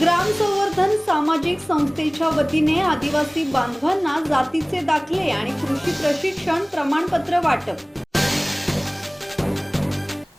ग्राम संवर्धन सामाजिक संस्थेच्या वतीने आदिवासी बांधवांना जातीचे दाखले आणि कृषी प्रशिक्षण प्रमाणपत्र वाटप.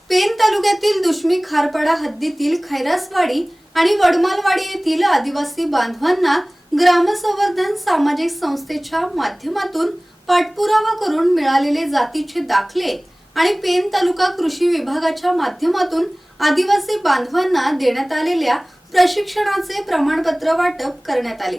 पेन तालुक्यातील दुष्मी खारपाडा हद्दीतील खैरासवाडी आणि वडमालवाडी येथील आदिवासी बांधवांना ग्रामसंवर्धन सामाजिक संस्थेच्या माध्यमातून पाठपुरावा करून मिळालेले जातीचे दाखले आणि पेन तालुका कृषी विभागाच्या माध्यमातून आदिवासी बांधवांना देण्यात आलेल्या प्रशिक्षणाचे प्रमाणपत्र वाटप करण्यात आले.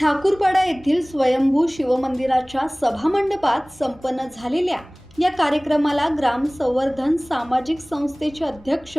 ठाकूरपाडा येथील स्वयंभू शिवमंदिराच्या सभामंडपात संपन्न झालेल्या या कार्यक्रमाला ग्राम संवर्धन सामाजिक संस्थेचे अध्यक्ष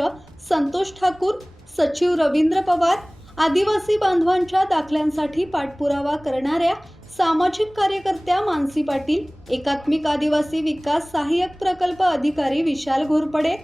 संतोष ठाकूर सचिव रवींद्र पवार आदिवासी बांधवांच्या दाखल्यांसाठी पाठपुरावा करणाऱ्या सामाजिक कार्यकर्त्या मानसी पाटील एकात्मिक आदिवासी विकास सहाय्यक प्रकल्प अधिकारी विशाल घोरपडे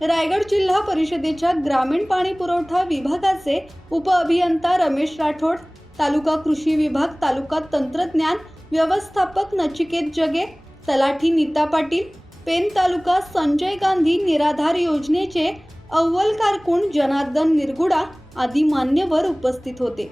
रायगड जिल्हा परिषदेच्या ग्रामीण पाणी पुरवठा विभागाचे उपअभियंता रमेश राठोड तालुका कृषी विभाग तालुका तंत्रज्ञान व्यवस्थापक नचिकेत जगे तलाठी नीता पाटील पेन तालुका संजय गांधी निराधार योजनेचे अव्वल कारकून जनार्दन निरगुडा आदी मान्यवर उपस्थित होते.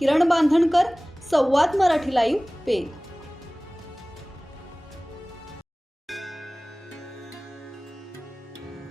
किरण बांधणकर संवाद मराठी लाईव्ह पेन.